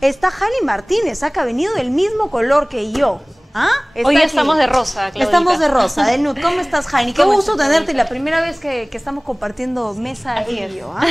Está Jani Martínez, ha venido del mismo color que yo. ¿Ah? Está Hoy estamos de rosa. Estamos de rosa, de nude. ¿Cómo estás, Jani? Qué gusto tenerte. La primera vez que, estamos compartiendo mesa y yo. ¿ah?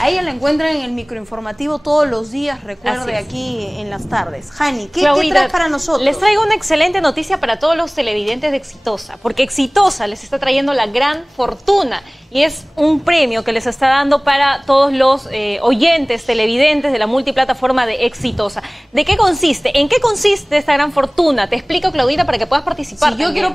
A ella la encuentran en el microinformativo todos los días, recuerde, aquí en las tardes. Jani, ¿qué, ¿qué traes para nosotros? Les traigo una excelente noticia para todos los televidentes de Exitosa, porque Exitosa les está trayendo la gran fortuna y es un premio que les está dando para todos los eh, oyentes, televidentes de la multiplataforma de Exitosa. ¿De qué consiste? ¿En qué consiste esta gran fortuna? Te explico, Claudita, para que puedas participar. Si yo quiero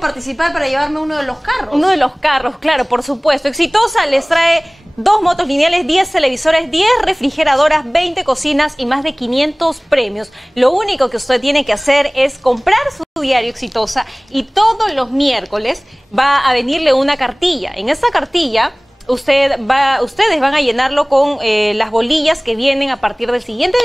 participar para llevarme uno de los carros. Uno de los carros, claro, por supuesto. Exitosa les trae dos motos lineales, 10 televisores, 10 refrigeradoras, 20 cocinas y más de 500 premios. Lo único que usted tiene que hacer es comprar su diario exitosa y todos los miércoles va a venirle una cartilla. En esta cartilla usted va, ustedes van a llenarlo con eh, las bolillas que vienen a partir del siguiente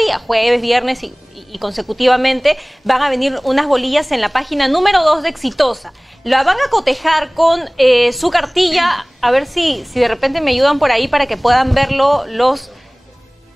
día, jueves, viernes y, consecutivamente van a venir unas bolillas en la página número 2 de Exitosa. La van a cotejar con eh, su cartilla, a ver si, si de repente me ayudan por ahí para que puedan verlo los...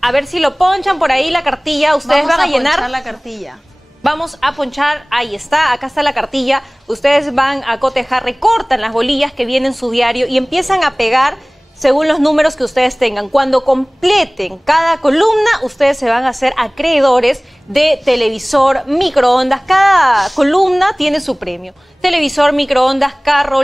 A ver si lo ponchan por ahí la cartilla, ustedes van a, llenar... la cartilla. Vamos a ponchar, ahí está, acá está la cartilla. Ustedes van a cotejar, recortan las bolillas que vienen en su diario y empiezan a pegar según los números que ustedes tengan. Cuando completen cada columna, ustedes se van a hacer acreedores de televisor, microondas. Cada columna tiene su premio. Televisor, microondas, carro,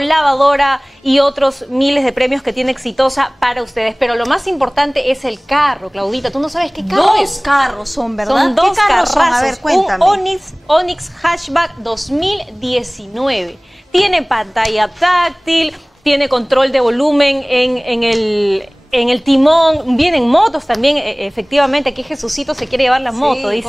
lavadora y otros miles de premios que tiene Exitosa para ustedes. Pero lo más importante es el carro, Claudita. Tú no sabes qué carro Dos carros son, ¿verdad? Son dos carros A ver, cuéntame. Un Onix, Onix Hatchback 2019. Tiene pantalla táctil, tiene control de volumen en, en, el, en el timón, vienen motos también, e, efectivamente, aquí Jesucito se quiere llevar la moto, dice.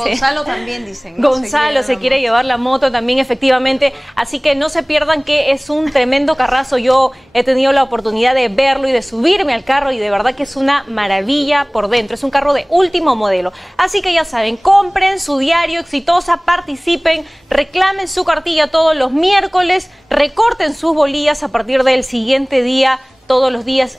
Gonzalo también dicen. Gonzalo se quiere, llevar la moto también, efectivamente, así que no se pierdan que es un tremendo carrazo, yo he tenido la oportunidad de verlo y de subirme al carro y de verdad que es una maravilla por dentro, es un carro de último modelo, así que ya saben, compren su diario exitosa, participen, reclamen su cartilla todos los miércoles, recorten sus bolillas a partir del siguiente día todos los días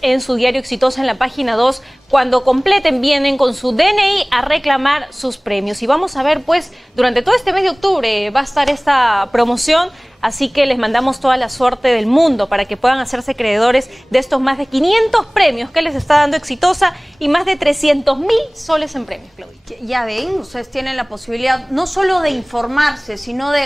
en su diario Exitosa en la página 2. Cuando completen vienen con su DNI a reclamar sus premios. Y vamos a ver, pues, durante todo este mes de octubre va a estar esta promoción. Así que les mandamos toda la suerte del mundo para que puedan hacerse creedores de estos más de 500 premios que les está dando Exitosa y más de 300 mil soles en premios, Claudia. Ya ven, ustedes tienen la posibilidad no solo de informarse, sino de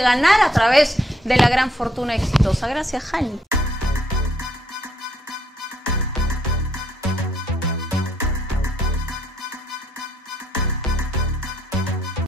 ganar a través de la gran fortuna exitosa. Gracias, Jani.